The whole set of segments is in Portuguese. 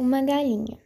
Uma galinha.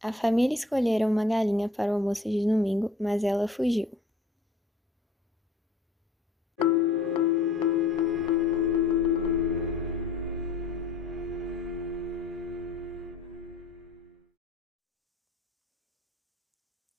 A família escolhera uma galinha para o almoço de domingo, mas ela fugiu.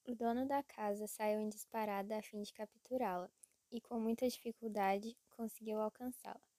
O dono da casa saiu em disparada a fim de capturá-la e, com muita dificuldade, conseguiu alcançá-la.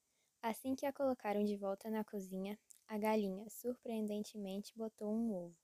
Assim que a colocaram de volta na cozinha, a galinha, surpreendentemente, botou um ovo.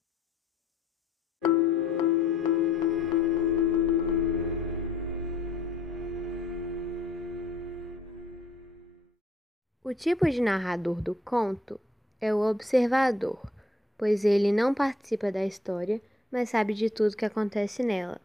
O tipo de narrador do conto é o observador, pois ele não participa da história, mas sabe de tudo que acontece nela.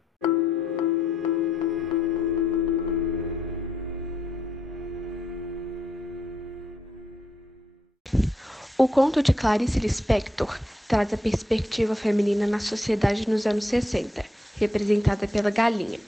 O conto de Clarice Lispector traz a perspectiva feminina na sociedade nos anos 60, representada pela galinha.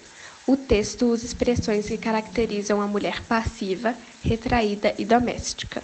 O texto usa expressões que caracterizam a mulher passiva, retraída e doméstica.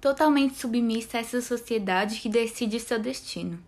Totalmente submissa a essa sociedade que decide seu destino.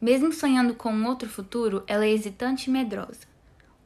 Mesmo sonhando com um outro futuro, ela é hesitante e medrosa.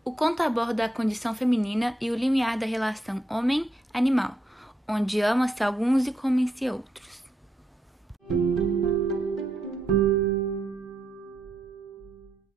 O conto aborda a condição feminina e o limiar da relação homem-animal, onde ama-se alguns e comem-se outros.